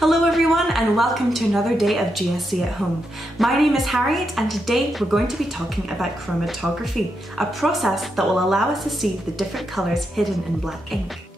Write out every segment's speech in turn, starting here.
Hello everyone and welcome to another day of GSC at Home. My name is Harriet and today we're going to be talking about chromatography, a process that will allow us to see the different colours hidden in black ink.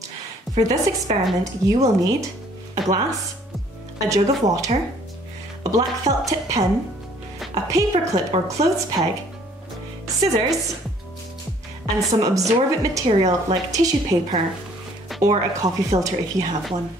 For this experiment you will need a glass, a jug of water, a black felt tip pen, a paper clip or clothes peg, scissors, and some absorbent material like tissue paper or a coffee filter if you have one.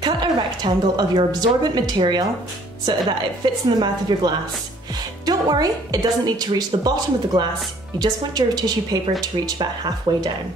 Cut a rectangle of your absorbent material so that it fits in the mouth of your glass. Don't worry, it doesn't need to reach the bottom of the glass, you just want your tissue paper to reach about halfway down.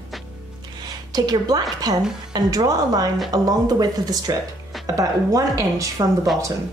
Take your black pen and draw a line along the width of the strip, about one inch from the bottom.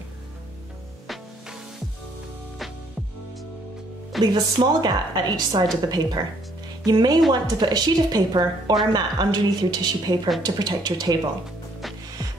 Leave a small gap at each side of the paper. You may want to put a sheet of paper or a mat underneath your tissue paper to protect your table.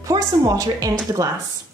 Pour some water into the glass.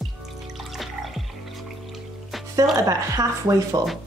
Fill about halfway full.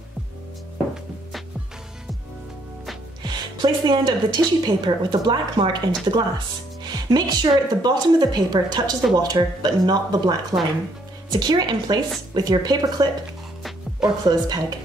Place the end of the tissue paper with the black mark into the glass. Make sure the bottom of the paper touches the water but not the black line. Secure it in place with your paper clip or clothes peg.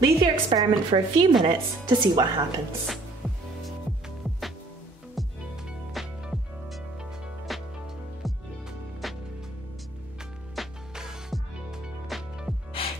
Leave your experiment for a few minutes to see what happens.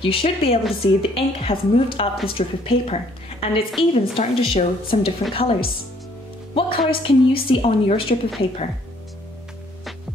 You should be able to see the ink has moved up the strip of paper and it's even starting to show some different colours. What colours can you see on your strip of paper?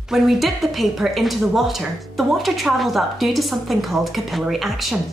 When we dip the paper into the water, the water travelled up due to something called capillary action.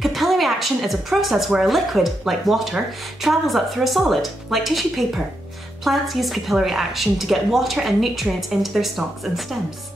Capillary action is a process where a liquid, like water, travels up through a solid, like tissue paper. Plants use capillary action to get water and nutrients into their stalks and stems.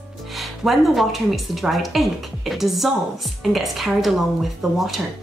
When the water meets the dried ink, it dissolves and gets carried along with the water.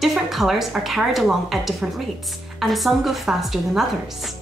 Different colours are carried along at different rates, and some go faster than others.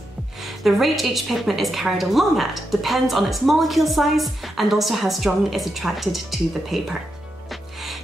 The rate each pigment is carried along at depends on its molecule size and also how strongly it's attracted to the paper.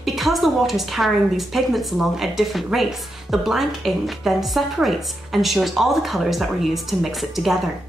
Because the water is carrying these pigments along at different rates, the blank ink then separates and shows all the colours that were used to mix it together.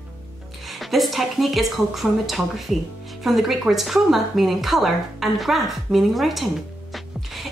This technique is called chromatography, from the Greek words chroma meaning colour and graph meaning writing.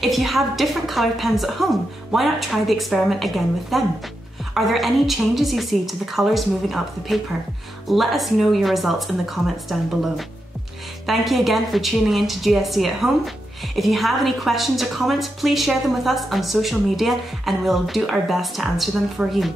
If you have different coloured pens at home, why not try the experiment again with them? Are there any changes you see to the colours moving up the paper? Let us know your results in the comments down below. Thank you again for tuning in to GSC at Home. If you have any questions or comments, please share them with us on social media and we'll do our best to answer them for you.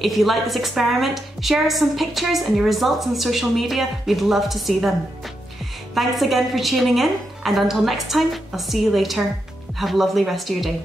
If you like this experiment, share some pictures and your results on social media. We'd love to see them. Thanks again for tuning in, and until next time, I'll see you later. Have a lovely rest of your day.